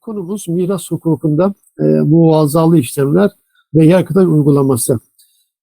Konumuz miras hukukunda e, muvazalı işlemler ve yargıtay uygulaması.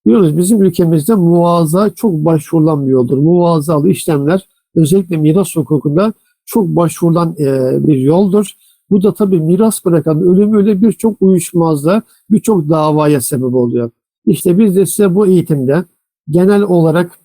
Biliyoruz bizim ülkemizde muvaza çok başvurulan bir yoldur. Muvazalı işlemler özellikle miras hukukunda çok başvurulan e, bir yoldur. Bu da tabii miras bırakan ölümüyle birçok uyuşmazlığa, birçok davaya sebep oluyor. İşte biz de size bu eğitimde genel olarak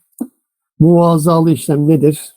muvazalı işlem nedir?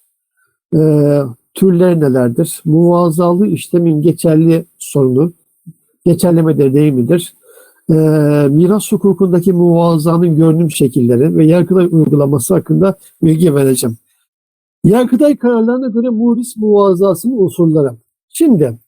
Ee, türler nelerdir? Muvazalı işlemin geçerli sorunu, geçerli midir değil midir? Ee, miras hukukundaki muvazanın görünüm şekilleri ve yargıtay uygulaması hakkında bilgi vereceğim. Yargıtay kararlarına göre muris muvazasının unsurları. Şimdi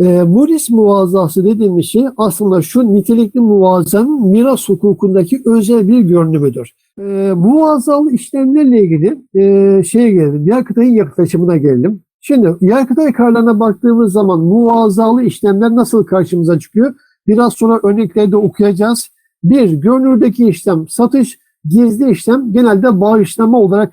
e, muris muvazası dediğimiz şey aslında şu nitelikli muvazanın miras hukukundaki özel bir görünümüdür. E, muvazalı işlemlerle ilgili e, şeye gelelim, Yargıtay'ın yaklaşımına gelelim. Şimdi Yargıtay kararlarına baktığımız zaman muvazalı işlemler nasıl karşımıza çıkıyor? Biraz sonra örneklerde okuyacağız. Bir, görünürdeki işlem satış, gizli işlem genelde bağışlama olarak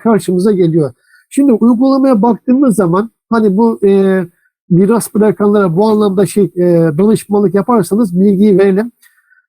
karşımıza geliyor. Şimdi uygulamaya baktığımız zaman hani bu e, miras bırakanlara bu anlamda şey e, danışmanlık yaparsanız bilgiyi verelim.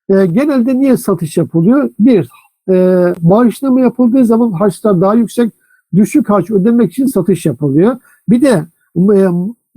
E, genelde niye satış yapılıyor? Bir, e, bağışlama yapıldığı zaman harçlar daha yüksek, düşük harç ödemek için satış yapılıyor. Bir de e,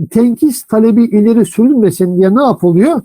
tenkis talebi ileri sürülmesin diye ne yapılıyor?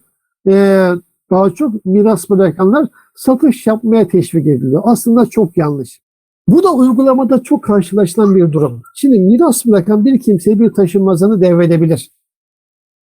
E, daha çok miras bırakanlar satış yapmaya teşvik ediliyor. Aslında çok yanlış. Bu da uygulamada çok karşılaşılan bir durum. Şimdi miras bırakan bir kimseye bir taşınmazını devredebilir.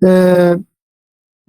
Ee,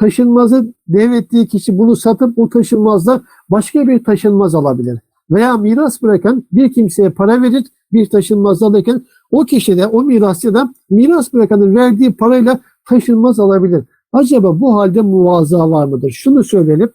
taşınmazı devrettiği kişi bunu satıp o taşınmazda başka bir taşınmaz alabilir. Veya miras bırakan bir kimseye para verir bir taşınmaz alırken o kişi de o mirasçı da miras bırakanın verdiği parayla taşınmaz alabilir. Acaba bu halde muvaza var mıdır? Şunu söyleyelim.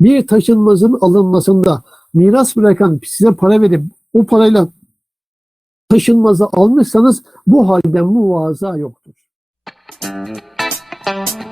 Bir taşınmazın alınmasında miras bırakan size para verip o parayla taşınmazı almışsanız bu halde muvaza yoktur. Thank you.